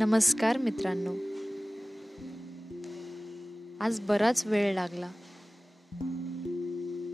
नमस्कार मित्रांनो. आज बराच वेळ लागला.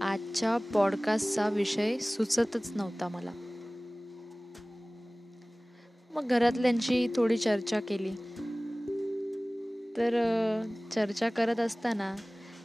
आजच्या पॉडकास्टचा विषय सुचतच नव्हता मला. मग घरातल्यांची थोडी चर्चा केली. तर चर्चा करत असताना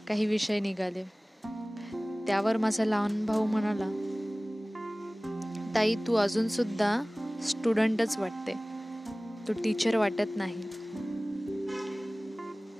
काही विषय निघाले. त्यावर माझा लहान भाऊ म्हणाला ताई तू अजून सुद्धा स्टुडंटच वाटते. तो टीचर वाटत नाही.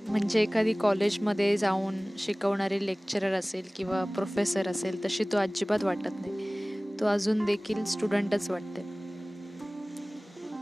म्हणजे एखादी कॉलेजमध्ये जाऊन शिकवणारे लेक्चरर असेल किंवा प्रोफेसर असेल तशी तो अजिबात वाटत नाही. तो अजून देखील स्टुडंटच वाटते.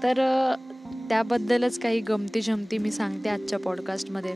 तर त्याबद्दलच काही गमती जमती मी सांगते आजच्या पॉडकास्टमध्ये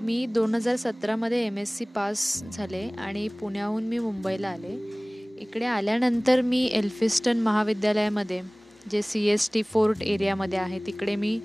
मी दोन हजार सतरामध्ये एम एस सी पास झाले आणि पुण्याहून मी मुंबईला आले. इकडे आल्यानंतर मी एल्फिस्टन महाविद्यालयामध्ये जे सी एस टी फोर्ट एरियामध्ये आहे तिकडे मी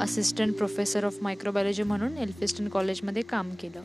असिस्टंट प्रोफेसर ऑफ मायक्रोबायोलॉजी म्हणून एल्फिस्टन कॉलेजमध्ये काम केलं.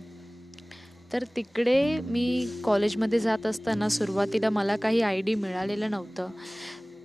तर तिकडे मी कॉलेजमध्ये जात असताना सुरुवातीला मला काही आय डी मिळालेलं नव्हतं.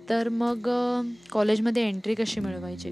तर मग कॉलेजमध्ये एंट्री कशी मिळवायची?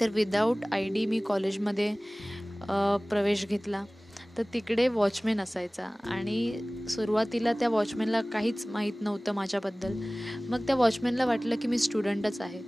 तर विदाऊट आय डी मी कॉलेजमध्ये प्रवेश घेतला. तर तिकडे वॉचमॅन असायचा. आणि सुरुवातीला त्या वॉचमॅनला काहीच माहीत नव्हतं माझ्याबद्दल. मग त्या वॉचमॅनला वाटलं की मी स्टुडंटच आहे.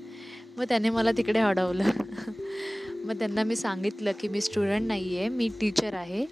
मग त्याने मला तिकडे अडवलं. मग त्यांना मी सांगितलं की मी स्टुडंट नाही आहे मी टीचर आहे.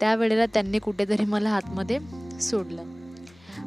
त्यावेळेला त्यांनी कुठेतरी मला आतमध्ये सोडलं.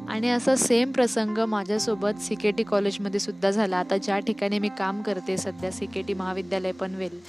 आणि असा सेम प्रसंग माझ्यासोबत सी के टी कॉलेजमध्ये सुद्धा झाला. आता ज्या ठिकाणी मी काम करते सध्या सी के टी महाविद्यालय पनवेल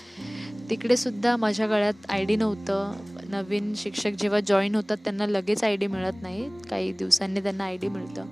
तिकडे सुद्धा माझ्या गळ्यात आय डी नव्हतं. नवीन शिक्षक जेव्हा जॉईन होतात त्यांना लगेच आय डी मिळत नाही. काही दिवसांनी त्यांना आय डी मिळतं.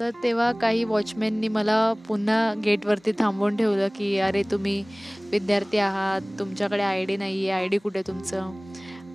तर तेव्हा काही वॉचमॅननी मला पुन्हा गेटवरती थांबवून ठेवलं की अरे तुम्ही विद्यार्थी आहात. तुमच्याकडे आय डी नाही आहे आय डी कुठे तुमचं?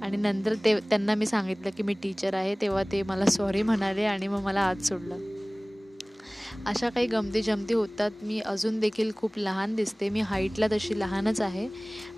आणि नंतर ते त्यांना मी सांगितलं की मी टीचर आहे. तेव्हा ते मला सॉरी म्हणाले आणि मग मला आज सोडलं. अशा काही गमती जमती होतात. मी अजून देखील खूप लहान दिसते. मी हाईटला तशी लहानच आहे.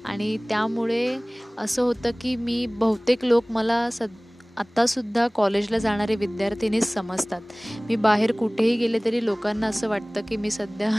आणि त्यामुळे असं होतं की मी बहुतेक लोक मला सद आत्तासुद्धा कॉलेजला जाणारे विद्यार्थिनीच समजतात. मी बाहेर कुठेही गेले तरी लोकांना असं वाटतं की मी सध्या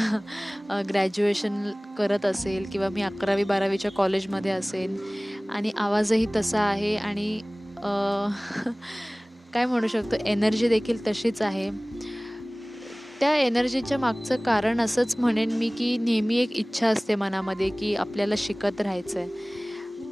ग्रॅज्युएशन करत असेल किंवा मी अकरावी बारावीच्या कॉलेजमध्ये असेल. आणि आवाजही तसा आहे आणि काय म्हणू शकतो? एनर्जी देखील तशीच आहे. त्या एनर्जीच्या मागचं कारण असंच म्हणेन मी की नेहमी एक इच्छा असते मनामध्ये की आपल्याला शिकत राहायचं आहे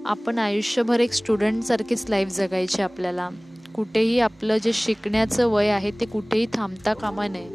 आपण आयुष्यभर एक स्टुडंटसारखीच लाईफ जगायची आपल्याला. कुठेही आपलं जे शिकण्याचं वय आहे ते कुठेही थांबता कामा नये.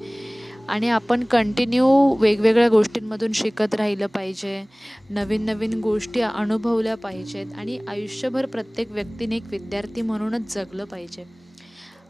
आणि आपण कंटिन्यू वेगवेगळ्या गोष्टींमधून शिकत राहिलं पाहिजे. नवीन नवीन गोष्टी अनुभवल्या पाहिजेत आणि आयुष्यभर प्रत्येक व्यक्तीने एक विद्यार्थी म्हणूनच जगलं पाहिजे.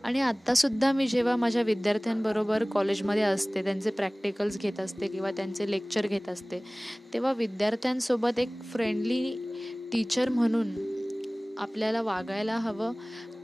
आणि आत्तासुद्धा मी जेव्हा माझ्या विद्यार्थ्यांबरोबर कॉलेजमध्ये असते त्यांचे प्रॅक्टिकल्स घेत असते किंवा त्यांचे लेक्चर घेत असते तेव्हा विद्यार्थ्यांसोबत एक फ्रेंडली टीचर म्हणून आपल्याला वागायला हवं.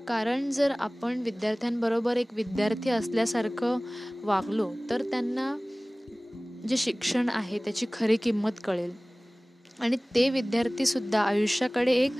कारण जर आपण विद्यार्थ्यांबरोबर एक विद्यार्थी असल्यासारखं वागलो तर त्यांना जे शिक्षण आहे त्याची खरी किंमत कळेल. आणि ते विद्यार्थीसुद्धा आयुष्याकडे एक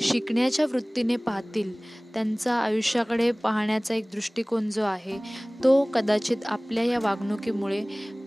शिकण्याच्या वृत्तीने पाहतील. त्यांचा आयुष्याकडे पाहण्याचा एक दृष्टिकोन जो आहे तो कदाचित आपल्या या वागणुकीमुळे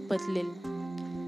बदलेल.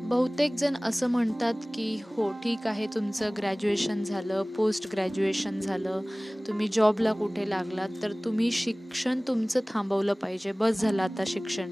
बहुतेक जण असं म्हणतात की हो ठीक आहे तुमचं ग्रॅज्युएशन झालं पोस्ट ग्रॅज्युएशन झालं तुम्ही जॉबला कुठे लागलात तर तुम्ही शिक्षण तुमचं थांबवलं पाहिजे बस झालं आता शिक्षण.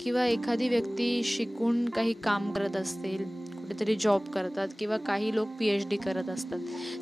किंवा एखादी व्यक्ती शिकून काही काम करत असेल कुठेतरी जॉब करतात किंवा काही लोक पी एच डी करत असतात.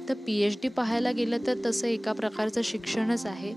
तर पी एच डी पाहायला गेलं तर तसं एका प्रकारचं शिक्षणच आहे.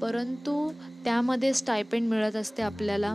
परंतु त्यामध्ये स्टायपेंड मिळत असते आपल्याला.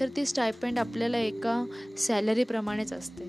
तर ती स्टायपेंड आपल्याला एका सॅलरीप्रमाणेच असते.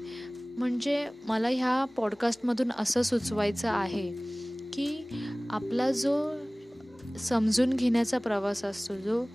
म्हणजे मला ह्या पॉडकास्टमधून असं सुचवायचं आहे की आपला जो समजून घेण्याचा प्रवास असतो जो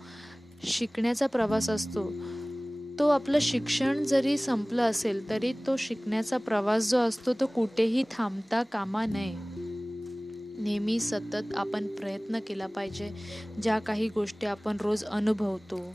शिकण्याचा प्रवास असतो तो आपलं शिक्षण जरी संपलं असेल तरी तो शिकण्याचा प्रवास जो असतो तो कुठेही थांबता कामा नये. नेहमी सतत आपण प्रयत्न केला पाहिजे. ज्या काही गोष्टी आपण रोज अनुभवतो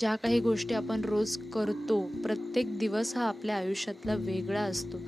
ज्या काही गोष्टी आपण रोज करतो प्रत्येक दिवस हा आपल्या आयुष्यातला वेगळा असतो.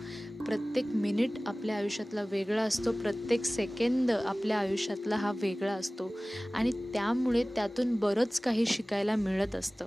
प्रत्येक मिनिट आपल्या आयुष्यातला वेगळा असतो प्रत्येक सेकंद आपल्या आयुष्यातला हा वेगळा असतो. आणि त्यामुळे त्यातून बरंच काही शिकायला मिळत असतं.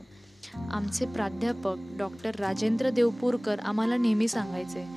आमचे प्राध्यापक डॉक्टर राजेंद्र देवपूरकर आम्हाला नेहमी सांगायचे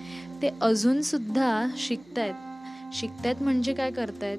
ते अजूनसुद्धा शिकतायत. शिकतायत म्हणजे काय करतायत?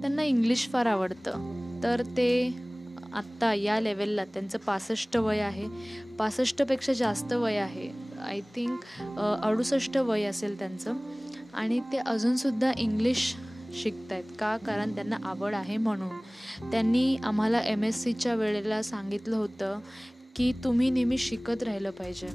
त्यांना इंग्लिश फार आवडतं. तर ते आत्ता या लेवलला त्यांचं पासष्ट वय आहे. पासष्टपेक्षा जास्त वय आहे. आय थिंक अडुसष्ट वय असेल त्यांचं. आणि ते अजूनसुद्धा इंग्लिश शिकत आहेत का? कारण त्यांना आवड आहे म्हणून. त्यांनी आम्हाला एम एस सीच्या वेळेला सांगितलं होतं की तुम्ही नेहमी शिकत राहिलं पाहिजे.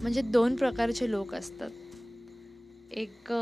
म्हणजे दोन प्रकारचे लोक असतात. एक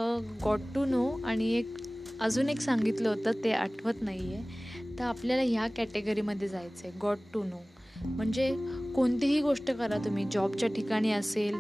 गॉड टू नो आणि एक अजून एक सांगितलं होतं ते आठवत नाही आहे तर आपल्याला ह्या कॅटेगरीमध्ये जायचं आहे गॉड टू नो. म्हणजे कोणतीही गोष्ट करा तुम्ही जॉबच्या ठिकाणी असेल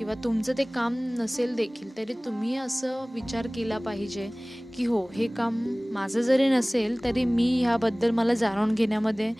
किंवा तुमचं ते काम नसेल देखील तरी तुम्ही असं विचार केला पाहिजे की हो हे काम माझं जरी नसेल तरी मी ह्याबद्दल मला जाणून घेण्यामध्ये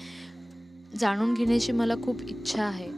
जाणून घेण्याची मला खूप इच्छा आहे.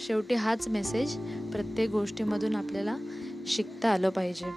शेवटी हाच मेसेज प्रत्येक गोष्टीमधून आपल्याला शिकता आलं पाहिजे.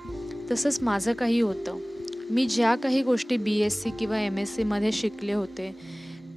तसंच माझं काही होतं. मी ज्या काही गोष्टी बी एस सी किंवा एम एस सीमध्ये शिकले होते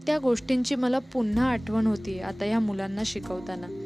त्या गोष्टींची मला पुन्हा आठवण होती आता ह्या मुलांना शिकवताना.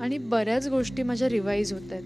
आणि बऱ्याच गोष्टी माझ्या रिवाईज होत आहेत.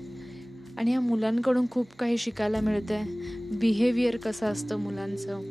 आणि ह्या मुलांकडून खूप काही शिकायला मिळतं आहे बिहेवियर कसं असतं मुलांचं?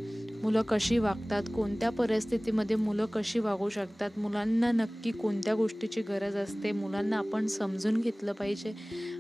मुलं कशी वागतात? कोणत्या परिस्थितीमध्ये मुलं कशी वागू शकतात? मुलांना नक्की कोणत्या गोष्टीची गरज असते? मुलांना आपण समजून घेतलं पाहिजे.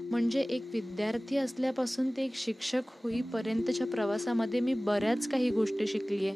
म्हणजे एक विद्यार्थी असल्यापासून ते एक शिक्षक होईपर्यंतच्या प्रवासामध्ये मी बऱ्याच काही गोष्टी शिकली आहे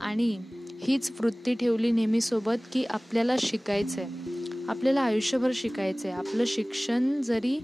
आणि हीच वृत्ती ठेवली नेहमीसोबत की आपल्याला शिकायचं आहे आपल्याला आयुष्यभर शिकायचं आहे आपलं शिक्षण जरी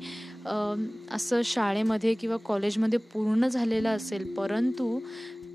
असं शाळेमध्ये किंवा कॉलेजमध्ये पूर्ण झालेलं असेल परंतु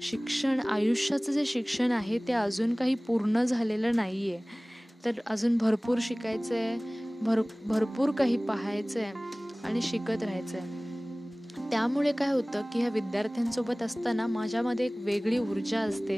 शिक्षण आयुष्याचं जे शिक्षण आहे ते अजून काही पूर्ण झालेलं नाही आहे तर अजून भरपूर शिकायचं आहे भर भरपूर काही पाहायचं आहे आणि शिकत राहायचं आहे त्यामुळे काय होतं की ह्या विद्यार्थ्यांसोबत असताना माझ्यामध्ये एक वेगळी ऊर्जा असते.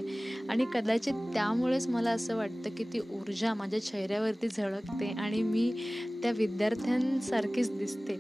आणि कदाचित त्यामुळेच मला असं वाटतं की ती ऊर्जा माझ्या चेहऱ्यावरती झळकते आणि मी त्या विद्यार्थ्यांसारखीच दिसते.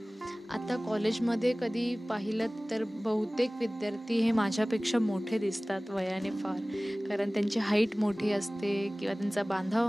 आता कॉलेजमध्ये कधी पाहिलं तर बहुतेक विद्यार्थी हे माझ्यापेक्षा मोठे दिसतात वयाने फार. कारण त्यांची हाईट मोठी असते किंवा त्यांचा बांधा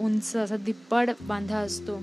उंच असा धिप्पाड बांधा असतो.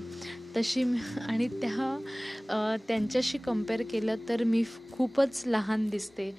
तशी आणि त्या त्यांच्याशी कंपेअर केलं तर मी खूपच लहान दिसते.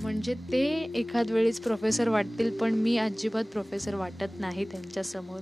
म्हणजे ते एखाद वेळेस प्रोफेसर वाटतील पण मी अजिबात प्रोफेसर वाटत नाही त्यांच्यासमोर.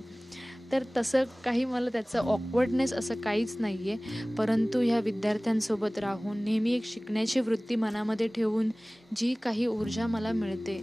तर तसं काही मला त्याचं ऑकवर्डनेस असं काहीच नाही आहे परंतु ह्या विद्यार्थ्यांसोबत राहून नेहमी एक शिकण्याची वृत्ती मनामध्ये ठेवून जी काही ऊर्जा मला मिळते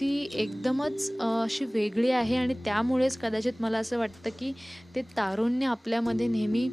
ती एकदमच अशी वेगळी आहे आणि त्यामुळेच कदाचित मला असं वाटतं की ते तारुण्य आपल्यामध्ये नेहमी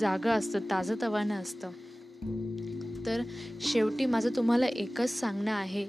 जागं असतं ताजंतवानं असतं. तर शेवटी माझं तुम्हाला एकच सांगणं आहे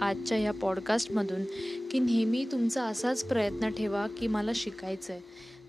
आजच्या ह्या पॉडकास्टमधून की नेहमी तुमचा असाच प्रयत्न ठेवा की मला शिकायचं आहे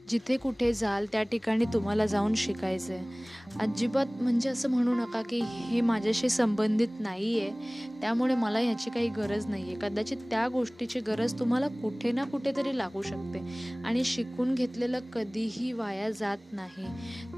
जिथे कुठे जाल त्या ठिकाणी तुम्हाला जाऊन शिकायचं आहे अजिबात म्हणजे असं म्हणू नका की हे माझ्याशी संबंधित नाही आहे त्यामुळे मला ह्याची काही गरज नाही आहे कदाचित त्या गोष्टीची गरज तुम्हाला कुठे ना कुठेतरी लागू शकते. आणि शिकून घेतलेलं कधीही वाया जात नाही.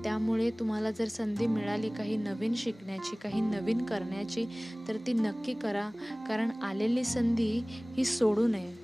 त्यामुळे तुम्हाला जर संधी मिळाली काही नवीन शिकण्याची काही नवीन करण्याची तर ती नक्की करा. कारण आलेली संधी ही सोडू नये.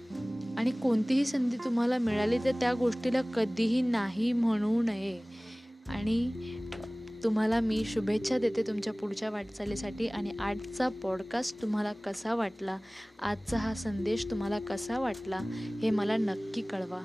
आणि कोणतीही संधी तुम्हाला मिळाली तर त्या गोष्टीला कधीही नाही म्हणू नये. आणि तुम्हाला मी शुभेच्छा देते तुमच्या पुढच्या वाटचालीसाठी आणि आजचा पॉडकास्ट तुम्हाला कसा वाटला? आजचा हा संदेश तुम्हाला कसा वाटला? हे मला नक्की कळवा.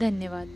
धन्यवाद.